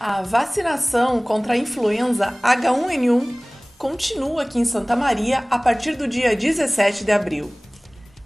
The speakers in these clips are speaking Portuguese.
A vacinação contra a influenza H1N1 continua aqui em Santa Maria a partir do dia 17 de abril.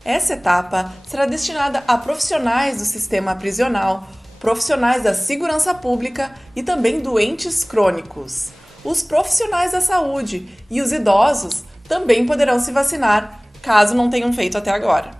Essa etapa será destinada a profissionais do sistema prisional, profissionais da segurança pública e também doentes crônicos. Os profissionais da saúde e os idosos também poderão se vacinar, caso não tenham feito até agora.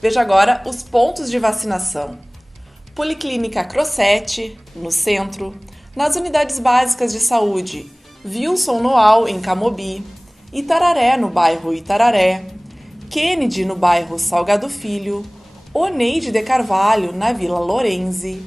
Veja agora os pontos de vacinação. Policlínica Crossete, no centro, nas unidades básicas de saúde Wilson Noal, em Camobi, Itararé, no bairro Itararé, Kennedy, no bairro Salgado Filho, Oneide de Carvalho, na Vila Lorenzi,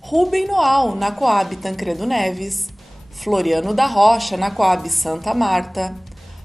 Rubem Noal, na Coab Tancredo Neves, Floriano da Rocha, na Coab Santa Marta,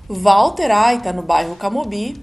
Walter Aita, no bairro Camobi,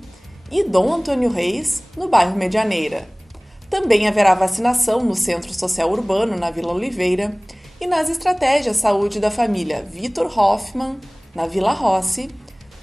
e Dom Antônio Reis, no bairro Medianeira. Também haverá vacinação no Centro Social Urbano, na Vila Oliveira, e nas estratégias saúde da família Vitor Hoffman, na Vila Rossi,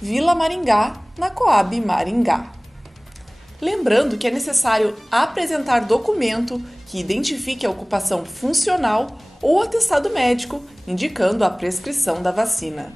Vila Maringá, na Coab Maringá. Lembrando que é necessário apresentar documento que identifique a ocupação funcional ou atestado médico indicando a prescrição da vacina.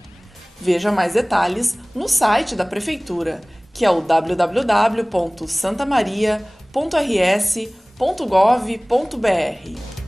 Veja mais detalhes no site da Prefeitura, que é o www.santamaria.rs.gov.br.